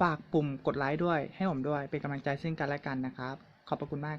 ฝากปุ่มกดไลค์ด้วย ให้ผมด้วย เป็นกำลังใจซึ่งกันและกันนะครับ ขอบพระคุณมาก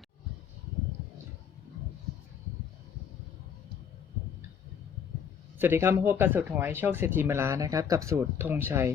สวัสดีครับมาพบกับสูตรหวยโชคเศรษฐีเมลานะครับ กับสูตรธงชัย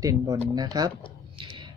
เด่นบนนะครับ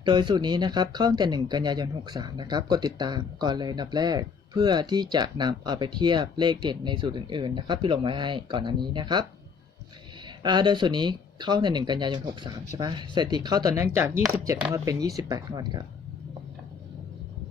โดยสูตรนี้นะครับเข้าตั้งแต่ 1 กันยายน 63 นะครับ กดติดตามก่อนเลยนับแรก เพื่อที่จะนำเอาไปเทียบเลขเด่นในสูตรอื่นๆนะครับที่ลงไว้ให้ก่อนอันนี้นะครับโดยสูตรนี้ เข้าใน1กันยายน63ใช่ปะสถิติเข้าต่อเนื่องจาก27งวดเป็น28งวดครับ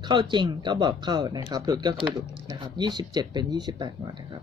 เข้าจริงก็บอกเข้านะครับ หลุดก็คือหลุดนะครับ27เป็น28งวดนะครับ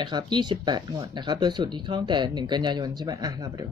นะครับ28งวดนะครับ โดยสูตรที่เข้าตั้งแต่1กันยายนใช่ไหมอะเราไปดู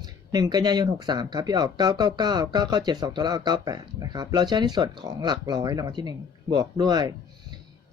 1กันยายน63ครับ ที่ออก999 997 2ตัวและเอา98นะครับ เราใช้ในส่วนของหลักร้อยรางวัลที่1บวกด้วย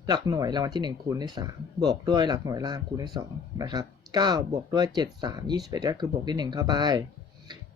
หลักหน่วยรางวัลที่ 1 คูณด้วย3บวกด้วยหลักหน่วยล่างคูณด้วย2นะครับ 9 บวกด้วย 7 3 21 ก็คือบวกด้วย 1 เข้าไป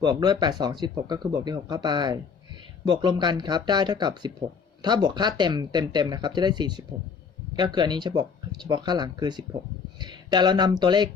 บวกด้วย 8 2 16 ก็คือบวกด้วย 6 เข้าไป บวกรวมกันครับได้เท่ากับ 16 ถ้าบวกค่าเต็มเต็มเต็มนะครับจะได้ 46 ก็คืออันนี้เฉพาะเฉพาะค่าหลังคือ 16 แต่เรานำตัวเลข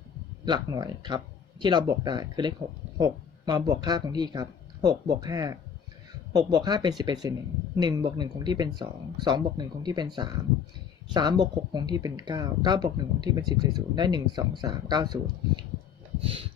หลักหน่วยครับ ที่เราบวกได้คือเลข 6 6 มาบวกค่าคงที่ครับ 6 บวก 5 6บวก5เป็น 11เศษ1 1บวก1คงที่เป็น 2 2บวก1คงที่เป็น 3 สามบวกหกคงที่เป็นเก้าเก้าบวกหนึ่งคงที่เป็นสิบสี่ศูนย์ได้หนึ่งสองสามเก้าศูนย์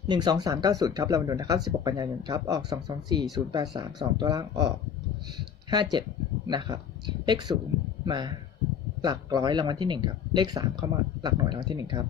หนึ่งสองสามเก้าศูนย์ครับเรามาดูนะครับสิบหกกันยายนครับ ออกสองสองสี่ศูนย์แปดสามสองตัวล่างออกห้าเจ็ดนะครับเลขศูนย์มาหลักร้อยรางวัลที่หนึ่งครับ เลขสามเข้ามาหลักหน่วยรางวัลที่หนึ่งครับ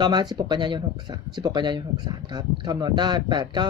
ต่อมาสิบหกกันยายน 63 16กกันยายนหกสามครับคำนวณได้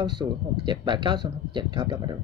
89067 89067 ครับเรามาดู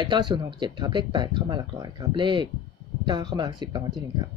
89067 ครับ เลข 8 เข้ามาหลักร้อยครับ เลข 9 เข้ามาหลัก 10รางวัลที่ 1 ครับ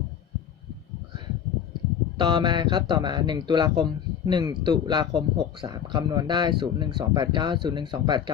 ต่อมาครับต่อมา1ตุลาคม 1 ตุลาคม 63คำนวณได้ 01289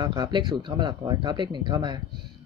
01289 ครับ เลข 0 เข้ามาหลักร้อยครับ เลข 1 เข้ามา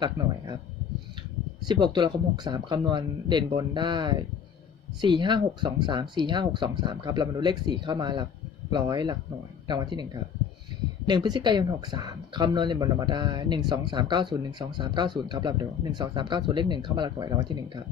หลักหน่วยครับ 16 ตุลาคม 63คำนวณเด่นบนได้ 45623 45623 ครับเรามาดูเลข 4 เข้ามาหลักร้อยหลักหน่วยรางวัลที่ 1 ครับ 1 พฤศจิกายน 63คำนวณเด่นบนออกมาได้ 12390 12390 ครับเรามาดู12390 เลข 1 เข้ามาหลักหน่วยรางวัลที่ 1 ครับ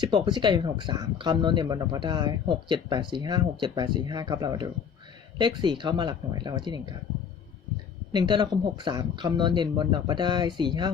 16พฤศจิกายน63คำนวณเด่นบนออกมาได้ 67845 67845 ครับเรามาดู เลข 4 เข้ามาหลักหน่วยรางวัลที่ 1 ครับ1ธันวาคม63คำนวณเด่นบนออกมาได้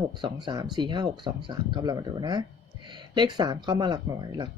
45623 45623 ครับเรามาดูนะ เลข 3 เข้ามาหลักหน่วยหลัก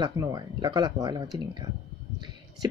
หลักหน่วย แล้วก็หลักร้อยรางวัลที่ 1 ครับ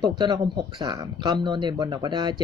16ธันวาคม63คำนวณเด่นบนออกมาได้7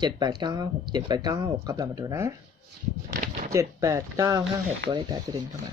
7 8 9 5 6 7 8 9 6ครับเรามาดูนะ 7 8 9 5 6 ตัวเลข8จะเด่นเข้ามา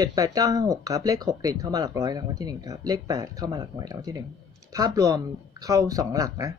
เจ็ดแปดเก้าห้าหกครับ เลขหกติดเข้ามาหลักร้อยรางวัลที่หนึ่งครับ เลขแปดเข้ามาหลักหน่วยรางวัลที่หนึ่งภาพรวมเข้าสองหลักนะ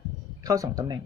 เข้าสองตำแหน่ง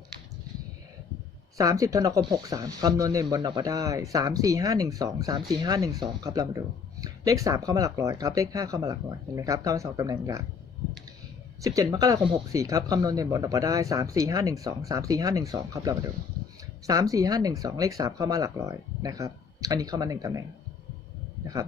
สามสิบธันวาคมหกสามคำนวณเด่นบนออกมาได้สามสี่ห้าหนึ่งสองสามสี่ห้าหนึ่งสองครับเรามาดู เลขสามเข้ามาหลักร้อยครับ เลขห้าเข้ามาหลักหน่วยเห็นไหมครับเข้ามาสองตำแหน่งหลักสิบเจ็ดมกราคมหกสี่ครับคำนวณเด่นบนออกมาได้สามสี่ห้าหนึ่งสองสามสี่ห้าหนึ่งสองครับเรามาดูสามสี่ห้าหนึ่งสองเลขสามเข้ามาหลักร้อยนะครับ อันนี้เข้ามาหนึ่งตำแหน่ง นะครับ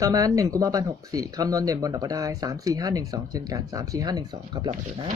ต่อมา1กุมภาพันธ์64คำนวณเด่นบนออกมาได้3 4 5 1 2 เช่นกัน 3 4 5 1 2 ครับเรามาดูนะ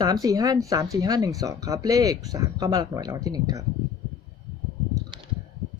สามสี่ห้าสามสี่ห้าหนึ่งสองครับ เลขสามเข้ามาหลักหน่วยรางวัลที่หนึ่งครับ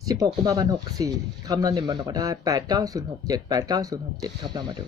สิบหกกุมภาพันธ์หกสี่คำนวณเด่นบนออกมาได้แปดเก้าศูนย์หกเจ็ดแปดเก้าศูนย์หกเจ็ดครับเรามาดู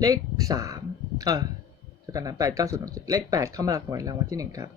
เลขสามอ่าเดี๋ยวกันนะแปดเก้าศูนย์หกเจ็ดเลขแปดเข้ามาหลักหน่วยรางวัลที่หนึ่งครับ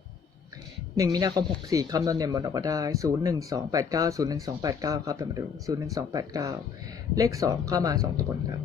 หนึ่งมีนาคมหกสี่คำนวณเด่นบนออกมาได้ศูนย์หนึ่งสองแปดเก้าศูนย์หนึ่งสองแปดเก้าครับเรามาดูศูนย์หนึ่งสองแปดเก้าเลขสองเข้ามาสองตัวบนครับ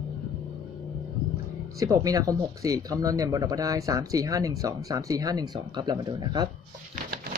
16มีนาคม64คำนวณเด่นบนออกมาได้3 4 5 1 2 3 4 5 1 2ครับเรามาดูนะครับ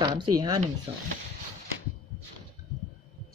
3 4 5 1 2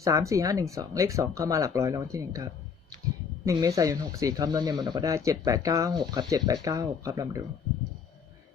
3 4 5 1 2เลข2เข้ามาหลักร้อยรางวัลที่1ครับหนึ่งเมษายนหกสี่คำนวณเนี่ยมันออกมาได้เจ็ดแปดเก้าหกครับเจ็ดแปดเก้าหกครับลำดู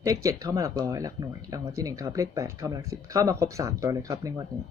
เลขเจ็ดเข้ามาหลักร้อยหลักหน่วยรางวัลที่หนึ่งครับ เลขแปดเข้ามาหลักสิบเข้ามาครบสามตัวเลยครับในงวันนี้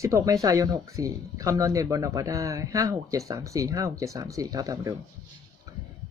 สิบหกเมษายนหกสี่คำนวณเด่นบนออกมาได้ห้าหกเจ็ดสามสี่ห้าหกเจ็ดสามสี่ครับลำดู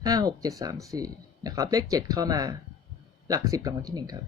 ห้าหกเจ็ดสามสี่นะครับ เลขเจ็ดเข้ามาหลักสิบรางวัลที่หนึ่งครับ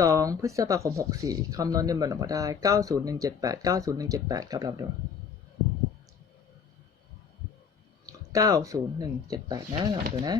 สองพฤษภาคมหกสี่คำนวณเด่นบนออกมาได้เก้าศูนย์หนึ่งเจ็ดแปดเก้าศูนย์หนึ่งเจ็ดแปดครับลำดูเก้าศูนย์หนึ่งเจ็ดแปดนะลองดูนะ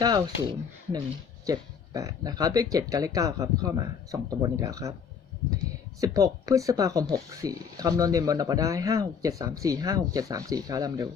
เก้าศูนย์หนึ่งเจ็ดแปดนะครับเลขเจ็ดกับเลขเก้าครับ เข้ามาสองตัวบนอีกแล้วครับสิบหกพฤษภาคมหกสี่คำนวณเด่นบนออกมาได้ห้าหกเจ็ดสามสี่ห้าหกเจ็ดสามสี่ครับลำดู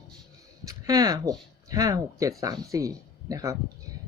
ห้าหกห้าหกเจ็ดสามสี่นะครับ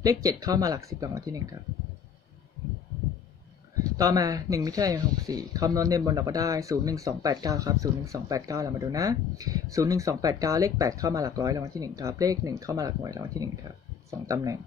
เลขเจ็ดเข้ามาหลักสิบรางวัลที่หนึ่งครับ ต่อมาหนึ่งมิถุนายนหกสี่คำนวณเด่นบนออกมาได้ศูนย์หนึ่งสองแปดเก้าครับศูนย์หนึ่งสองแปดเก้าเรามาดูนะศูนย์หนึ่งสองแปดเก้าเลขแปดเข้ามาหลักร้อยรางวัลที่หนึ่งครับ เลขหนึ่งเข้ามาหลักหน่วยรางวัลที่หนึ่งครับ สองตำแหน่ง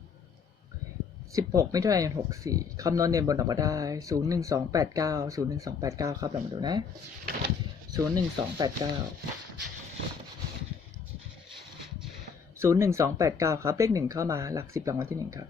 สิบหกมิถุนายนหกสี่คำนวณเด่นบนออกมาได้ศูนย์หนึ่งสองแปดเก้าศูนย์หนึ่งสองแปดเก้าครับเรามาดูนะศูนย์หนึ่งสองแปดเก้าศูนย์หนึ่งสองแปดเก้าครับเลขหนึ่งเข้ามาหลักสิบรางวัลที่หนึ่งครับ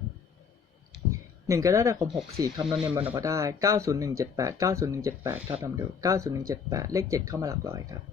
หนึ่งกรกฎาคมหกสี่คำนวณเด่นบนออกมาได้เก้าศูนย์หนึ่งเจ็ดแปดเก้าศูนย์หนึ่งเจ็ดแปดครับเรามาดูเก้าศูนย์หนึ่งเจ็ดแปดเลขเจ็ดเข้ามาหลักร้อยครับ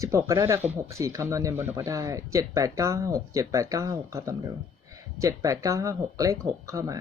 สิบหกกรกฎาคมหกสี่คำนวณเด่นบนออกมาได้เจ็ดแปดเก้าหกเจ็ดแปดเก้าครับตำเดิมเจ็ดแปดเก้าหกเลขหกเข้ามา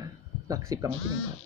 หลักสิบรางวัลที่หนึ่งครับ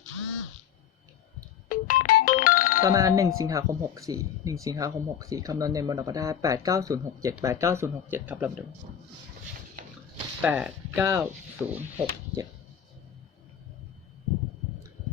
ประมาณหนึ่งสิงหาคมหกสี่หนึ่งสิงหาคมหกสี่คำนวณเด่นบนออกมาได้แปดเก้าศูนย์หกเจ็ดแปดเก้าศูนย์หกเจ็ดครับลำดูแปดเก้าศูนย์หกเจ็ด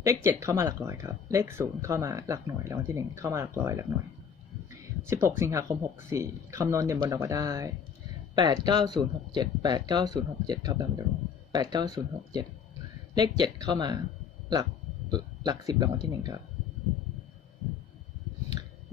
เลขเจ็ดเข้ามาหลักร้อยครับ เลขศูนย์เข้ามาหลักหน่วยรางวัลที่หนึ่งเข้ามาหลักร้อยหลักหน่วย 16 สิงหาคม 64 คำนวณเด่นบนออกมาได้ 89067 89067 ครับลำดู89067 เลข 7 เข้ามาหลักหลัก 10รางวัลที่ 1 ครับ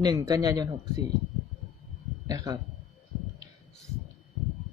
1 กันยายน 64 นะครับ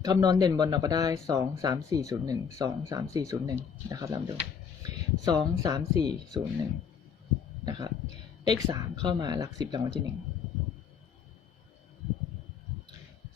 คำนวณเด่นบนออกมาได้ 2 3 4 0 1 2 3 4 0 1 นะครับลำดู 2 3 4 0 1 นะครับ เลข 3 เข้ามาหลัก 10รางวัลที่ 1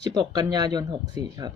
16 กันยายน 64 ครับ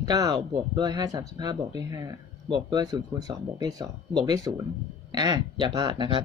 9 บวกด้วย 5 35 บวกด้วย 5 บวกด้วย 0 คูณ 2 บวกด้วย 2 บวกด้วย0อ่าอย่าพลาดนะครับ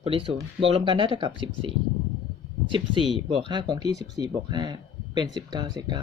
บวกด้วย0บวกรวมกันได้เท่ากับ 14 14 บวก 5 คงที่ 14 บวก 5 เป็น 19เศษ9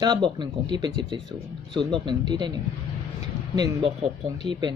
9บวก 1 คงที่เป็น 10เศษ0 0บวก 1 ที่ได้ 1 1บวก6คงที่เป็น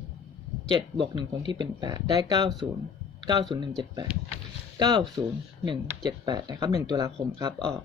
7 7บวก1คงที่เป็น 8 ได้ 90 90178 90178 นะครับ 1 ตุลาคมครับ ออก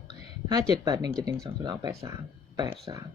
ห้าเจ็ดแปดหนึ่งเจ็ดหนึ่งสองศูนย์สองแปดสามแปดสาม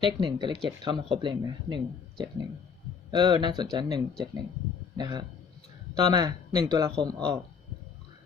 เลขหนึ่งกับเลขเจ็ดเข้ามาครบเลยนะหนึ่งเจ็ดหนึ่งเออ น่าสนใจหนึ่งเจ็ดหนึ่งนะครับต่อมาหนึ่งตุลาคมออก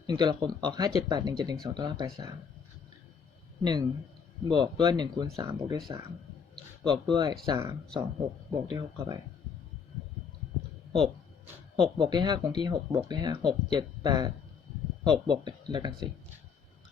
หนึ่งตุลาคมออกห้าเจ็ดแปดหนึ่งเจ็ดหนึ่งสองตุลาแปดสามหนึ่งบวกด้วยหนึ่งคูณสามบวกด้วยสามบวกด้วยสามสองหกบวกด้วยหกเข้าไปหกหกบวกด้วยห้าคงที่หกบวกด้วยห้าหกเจ็ดแปดหกบวกแล้วกันสิ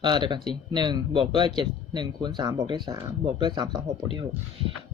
เออเดี๋ยวกันสิหนึ่งบวกด้วยเจ็ดหนึ่งคูณสามบวกด้วยสามบวกด้วยสามสองหกบวกด้วยหก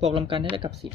บวกรวมกันได้เท่ากับสิบ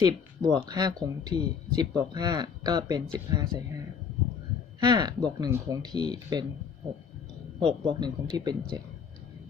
สิบบวกห้าคงที่สิบบวกห้าก็เป็นสิบห้าใส่ห้าห้าบวกหนึ่งคงที่เป็นหกหกบวกหนึ่งคงที่เป็นเจ็ด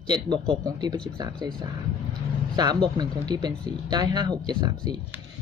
เจ็ดบวกหกคงที่เป็นสิบสามใส่สามสามบวกหนึ่งคงที่เป็นสี่ได้ห้าหกเจ็ดสามสี่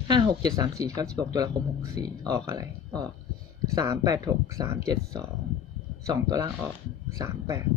ห้าหกเจ็ดสามสี่ครับสิบหกตุลาคมหกสี่ออกอะไร ออกสามแปดหกสามเจ็ดสอง สองตัวล่างออกสามแปด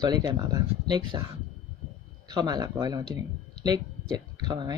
ตัวเลขใดมาบ้าง เลขสามเข้ามาหลักร้อยรางวัลที่หนึ่งเลขเจ็ดเข้ามาไหม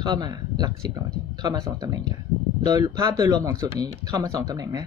เข้ามาหลักสิบรางวัลที่เข้ามาสองตำแหน่งค่ะโดยภาพโดยรวมของสูตรนี้เข้ามาสองตำแหน่งนะ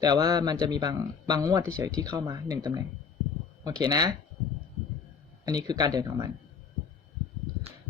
แต่ว่ามันจะมีบางบางงวดเฉยๆที่เข้ามาหนึ่งตำแหน่ง โอเคนะ อันนี้คือการเดินของมัน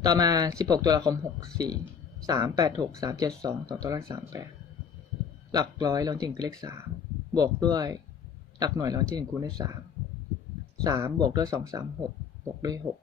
ต่อมาสิบหกตุลาคมหกสี่สามแปดหกสามเจ็ดสองสองตัวล่างสามแปด หลักร้อยร้อยที่หนึ่งคือเลขสามบวกด้วย หลักหน่วยร้อยที่หนึ่งคูณด้วยสามสามบวกด้วยสองสามหกบวกด้วยหก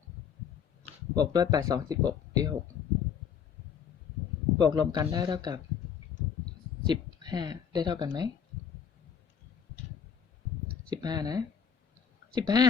บวกด้วยแปดสองสิบหกด้วยหกบวกรวมกันได้เท่ากับสิบห้าได้เท่ากันไหมสิบห้านะสิบห้า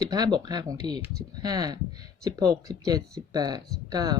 สิบห้าบวกห้าของที่สิบห้าสิบหกสิบเจ็ดสิบแปดสิบเก้า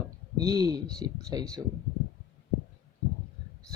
ยี่สิบใส่ศูนย์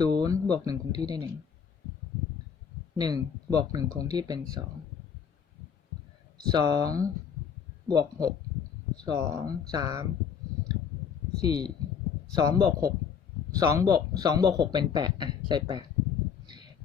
ศูนย์บวกหนึ่งคงที่ได้หนึ่งหนึ่งบวกหนึ่งคงที่เป็นสองสองบวกหกสองสามสี่สองบวกหกสองบวกสองบวกหกเป็นแปดอะใส่แปด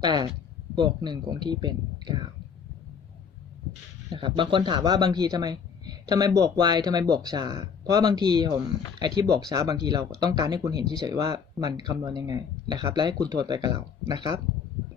แปดบวกหนึ่งคงที่เป็นเก้านะครับบางคนถามว่าบางทีทำไม ทำไมบวกไวทำไมบวกช้า เพราะว่าบางทีผมไอ้ที่บวกช้าบางทีเราต้องการให้คุณเห็นเฉยๆว่ามันคำนวณยังไงนะครับ และให้คุณทวนไปกับเรานะครับ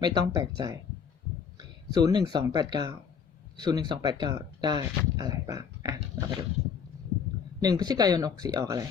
ไม่ต้องแปลกใจศูนย์หนึ่งสองแปดเก้าศูนย์หนึ่งสองแปดเก้าได้อะไรบ้างอะเรามาดูหนึ่งพฤศจิกายนออกสีออกอะไร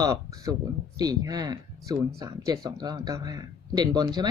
ออกศูนย์สี่ห้าศูนย์สามเจ็ดสองเก้าเก้าห้าเด่นบนใช่ไหม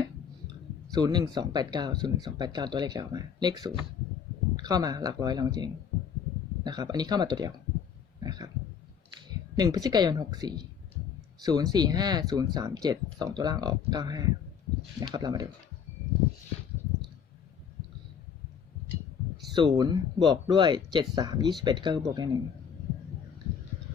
ศูนย์หนึ่งสองแปดเก้าศูนย์หนึ่งสองแปดเก้าตัวเลขจะออกมา เลขศูนย์เข้ามาหลักร้อยลองจริง นะครับ อันนี้เข้ามาตัวเดียวนะครับหนึ่งพฤศจิกายนหกสี่ศูนย์สี่ห้าศูนย์สามเจ็ดสองตัวล่างออกเก้าห้านะครับเรามาดูศูนย์บวกด้วยเจ็ดสามยี่สิบเอ็ดก็คือบวกได้หนึ่ง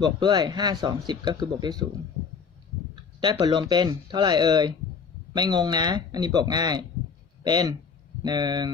บวกด้วยห้าสองสิบก็คือบวกได้ศูนย์ได้ผลรวมเป็นเท่าไหร่เอ่ยไม่งงนะ อันนี้บวกง่าย เป็นหนึ่ง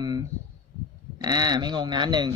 อ่า ไม่งงนะหนึ่ง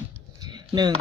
หนึ่ง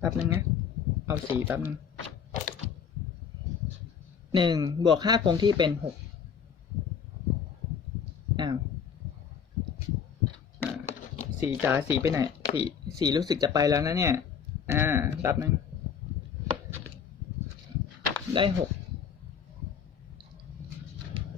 แป๊บนึงนะ เอาสีแป๊บนึงหนึ่งบวกห้าคงที่เป็นหกอ้าวสีจ๋าสีไปไหน สีสีรู้สึกจะไปแล้วนะเนี่ย อ่าแป๊บนึง ได้หก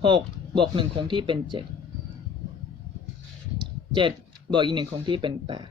หกบวกหนึ่งคงที่เป็นเจ็ดเจ็ดบวกอีกหนึ่งคงที่เป็นแปด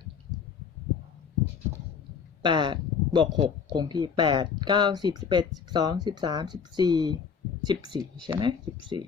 แปดบวกหกคงที่แปดเก้าสิบสิบเอ็ดสิบสองสิบสามสิบสี่สิบสี่ใช่ไหมสิบสี่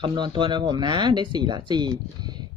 คำนวณทวนนะผมนะ ได้สี่ละสี่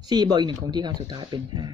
สี่บวกอีกหนึ่งคงที่ครั้งสุดท้ายเป็นห้า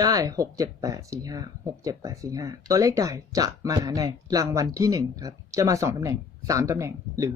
ได้หกเจ็ดแปดสี่ห้าหกเจ็ดแปดสี่ห้าตัวเลขใดจะมาในรางวัลที่หนึ่งครับ จะมาสองตำแหน่งสามตำแหน่งหรือ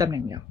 ตำแหน่งเดียว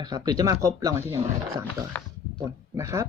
นะครับ หรือจะมาครบรางวัลที่หนึ่งสามตัวบนนะครับ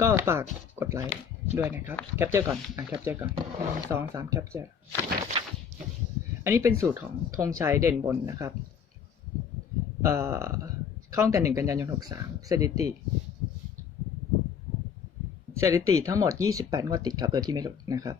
ก็ฝากกดไลค์ด้วยนะครับแคปเจอร์ก่อนอะแคปเจอร์ก่อนหนึ่งสองสามแคปเจอร์อันนี้เป็นสูตรของธงชัยเด่นบนนะครับเอ่อข้าตั้งแต่หนึ่งกันยายนหกสามสถิติสถิติทั้งหมด 28งวดติดครับโดยที่ไม่หลุดนะครับ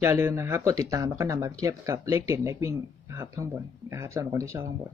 อย่าลืมนะครับ กดติดตามแล้วก็นำมาเทียบกับเลขเด่นเลขวิ่งนะครับข้างบนนะครับสำหรับคนที่ชอบข้างบน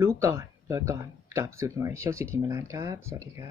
รู้ก่อนรวยก่อนกับสุดหน่วยโชคสิทธิมาลานครับ สวัสดีครั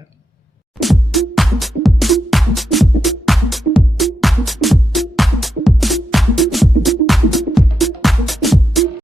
บ